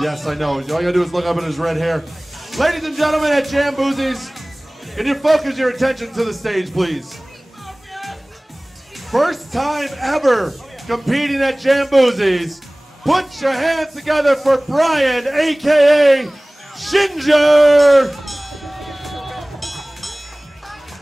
Yes, I know. All you gotta do is look up at his red hair. Ladies and gentlemen at Jamboozies, can you focus your attention to the stage, please? First time ever competing at Jamboozies. Put your hands together for Brian, aka Ginger.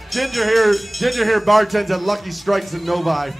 Ginger here, Ginger here bartends at Lucky Strikes in Novi.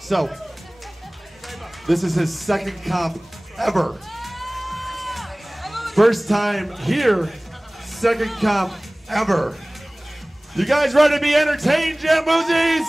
So, this is his second comp ever. First time here, second comp ever. You guys ready to be entertained, Jamboozies?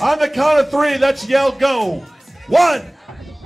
On the count of three, let's yell go. One,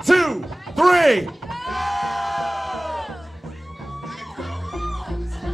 two, three.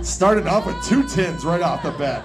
Started off with two tins right off the bat.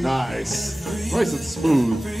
Nice. Nice and smooth.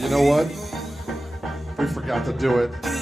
You know what? We forgot to do it.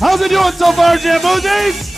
How's it doing so far, Jamboozies?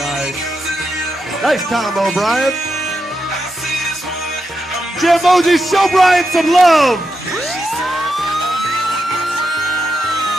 Nice. Nice combo, Brian. Jamboozies, show Brian some love.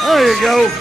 There you go.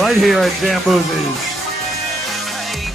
Right here at Jamboozies.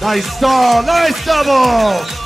Nice stall, nice double.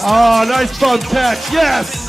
Oh, nice bump catch, yes.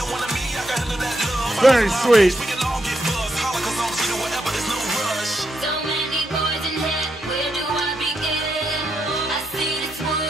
Very sweet.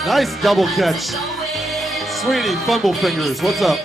Nice double catch. Sweetie, fumble fingers, what's up?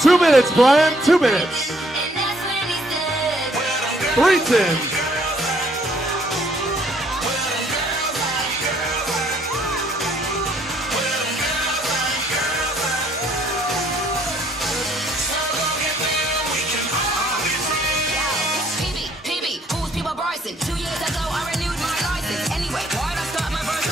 Two minutes, Brian, two minutes. 310.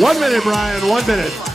One minute, Brian, one minute.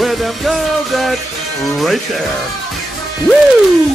Where them girls at? Right there. Woo!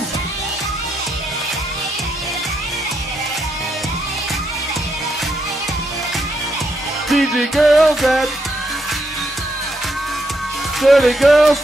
DG girls at Dirty girls.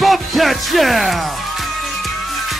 Bump catch, yeah!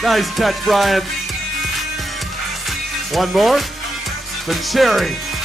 Nice catch, Brian. One more. The cherry.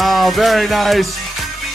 Oh, very nice.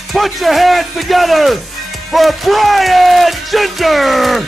Put your hands together for Brian Ginger.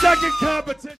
Second competition.